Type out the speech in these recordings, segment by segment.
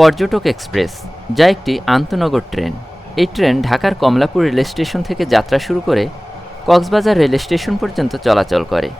পর্যটক এক্সপ্রেস, যা একটি আন্তনগর ট্রেন। এই ট্রেন ঢাকার কমলাপুর রেল স্টেশন থেকে যাত্রা শুরু করে কক্সবাজার রেল স্টেশন পর্যন্ত চলাচল করে।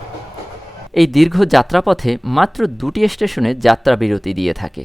এই দীর্ঘ যাত্রাপথে মাত্র দুটি স্টেশনে যাত্রা বিরতি দিয়ে থাকে।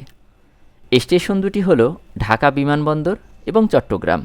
স্টেশন দুটি হল ঢাকা বিমানবন্দর এবং চট্টগ্রাম।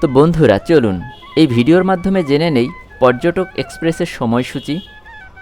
তো বন্ধুরা, চলুন এই ভিডিওর মাধ্যমে জেনে নেই পর্যটক এক্সপ্রেসের সময়সূচি,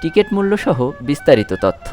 টিকিট মূল্য সহ বিস্তারিত তথ্য।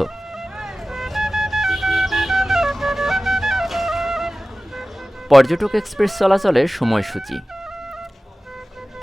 পর্যটক এক্সপ্রেস চলাচলের সময়সূচি।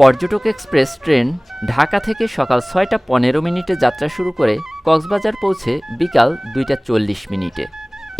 পর্যটক এক্সপ্রেস ট্রেন ঢাকা থেকে সকাল ছয়টা পনেরো মিনিটে যাত্রা শুরু করে কক্সবাজার পৌঁছে বিকাল দুইটা চল্লিশ মিনিটে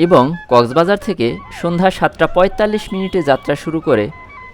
এবং কক্সবাজার থেকে সন্ধ্যা সাতটা পঁয়তাল্লিশ মিনিটে যাত্রা শুরু করে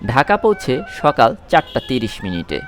ঢাকা পৌঁছে সকাল চারটা তিরিশ মিনিটে।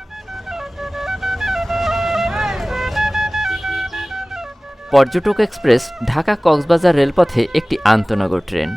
পর্যটক এক্সপ্রেস ঢাকা কক্সবাজার রেলপথে একটি আন্তনগর ট্রেন।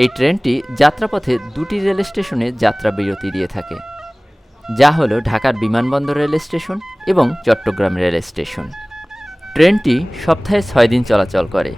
এই ট্রেনটি যাত্রাপথে দুটি রেল স্টেশনে যাত্রা বিরতি দিয়ে থাকে, যা হলো ঢাকার বিমানবন্দর রেল স্টেশন এবং চট্টগ্রাম রেল স্টেশন। ট্রেনটি সপ্তাহে ছয় দিন চলাচল করে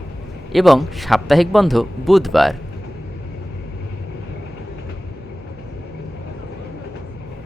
এবং সাপ্তাহিক বন্ধ বুধবার।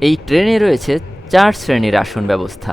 এই ট্রেনে রয়েছে চার শ্রেণির আসন ব্যবস্থা,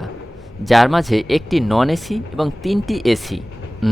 যার মাঝে একটি নন এসি এবং তিনটি AC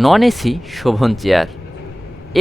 non AC Shovan chair,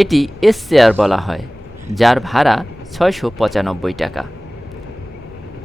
এটি এস চেয়ার বলা হয়। যার ভাড়া ছয়শো পঁচানব্বই টাকা।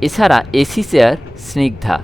এছাড়া এসি চেয়ার স্নিগ্ধা,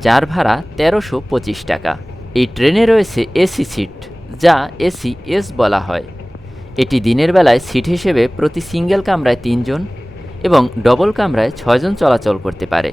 যার ভাড়া তেরোশো পঁচিশ টাকা। এই ট্রেনে রয়েছে এসি সিট, যা এসি এস বলা হয়। এটি দিনের বেলায় সিট হিসেবে প্রতি সিঙ্গেল কামরায় তিনজন এবং ডবল কামরায় ছয়জন চলাচল করতে পারে,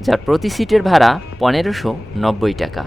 যার প্রতি সিটের ভাড়া পনেরোশো নব্বই টাকা।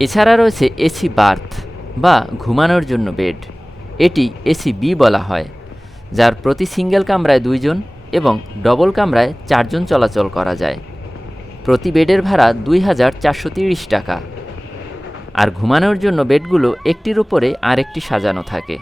এছাড়া রয়েছে এসি বার্থ বা ঘুমানোর জন্য বেড। এটি এসি বি বলা হয়, যার প্রতি সিঙ্গেল কামরায় দুইজন এবং ডবল কামরায় চারজন চলাচল করা যায়। প্রতি বেডের ভাড়া দুই হাজার চারশো তিরিশ টাকা। আর ঘুমানোর জন্য বেডগুলো একটির উপরে আরেকটি সাজানো থাকে।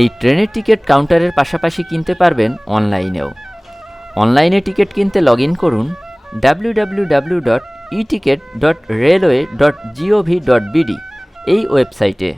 এই ট্রেনের টিকিট কাউন্টারের পাশাপাশি কিনতে পারবেন অনলাইনেও। অনলাইনে টিকিট কিনতে লগ ইন করুন W W W dot E ticket dot railway dot G O V dot BD এই ওয়েবসাইটে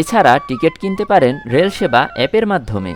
এছাড়া টিকিট কিনতে পারেন রেল সেবা অ্যাপের মাধ্যমে।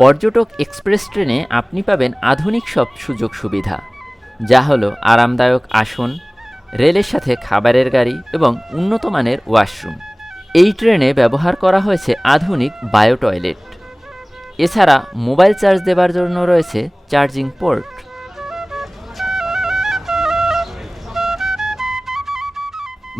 পর্যটক এক্সপ্রেস ট্রেনে আপনি পাবেন আধুনিক সব সুযোগ সুবিধা, যা হলো আরামদায়ক আসন, রেলের সাথে খাবারের গাড়ি এবং উন্নত মানের ওয়াশরুম। এই ট্রেনে ব্যবহার করা হয়েছে আধুনিক বায়ো টয়লেট। এছাড়া মোবাইল চার্জ দেবার জন্য রয়েছে চার্জিং পোর্ট।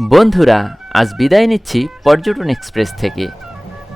বন্ধুরা, আজ বিদায় নিচ্ছি পর্যটন এক্সপ্রেস থেকে।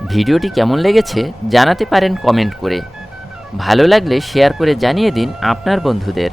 ভিডিওটি কেমন লেগেছে জানাতে পারেন কমেন্ট করে। ভালো লাগলে শেয়ার করে জানিয়ে দিন আপনার বন্ধুদের।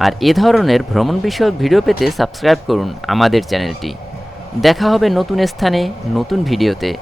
আর এ ধরনের ভ্রমণ বিষয়ক ভিডিও পেতে সাবস্ক্রাইব করুন আমাদের চ্যানেলটি। দেখা হবে নতুন স্থানে, নতুন ভিডিওতে।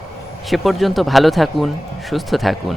সে পর্যন্ত ভালো থাকুন, সুস্থ থাকুন।